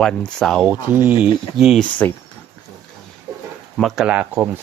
วันเสาร์ที่ 20 มกราคม 2566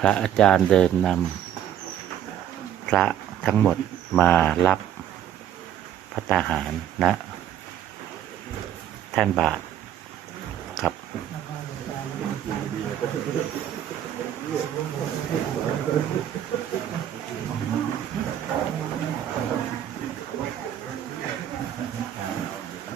พระอาจารย์เดินนำพระทั้งหมดมารับพระตาหารนะ ท่านบาทครับ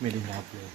ไม่ได้นับเลย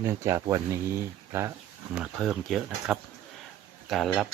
เนื่องจากวันนี้พระมาเพิ่มเยอะนะครับ การรับ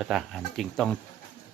ระทหารจึงต้อง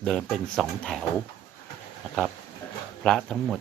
เดินเป็นสองแถวนะครับ พระทั้งหมด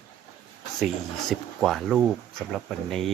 40 กว่าลูกสำหรับวันนี้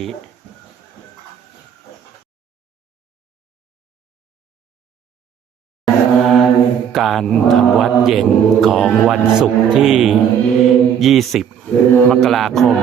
การทำวัดเย็นของวันศุกร์ที่ 20 มกราคม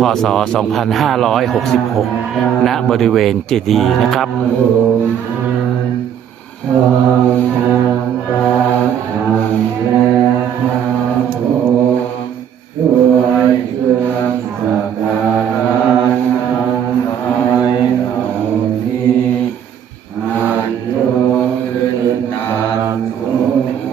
พศ 2566 ณ บริเวณเจดีย์นะครับ ด้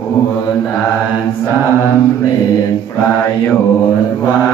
คุณอันสำเร็จประโยชน์ไว้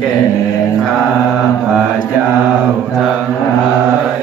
แก่ข้าพระเจ้าทั้งหลาย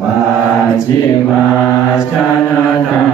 มาชิมาชนะทา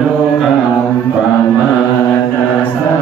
นุกรรมปมานาสา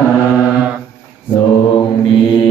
ทรงมี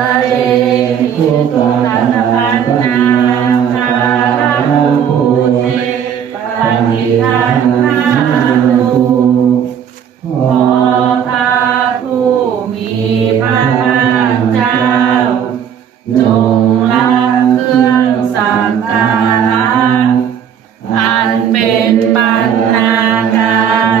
เป็นปัญณาการ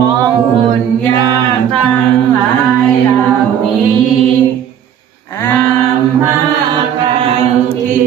ของคนยากทั้งหลายเหล่านี้อามากังที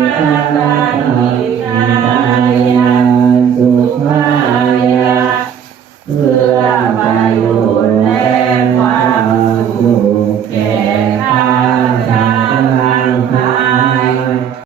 ระตังกายาสุภายาเพื่อบ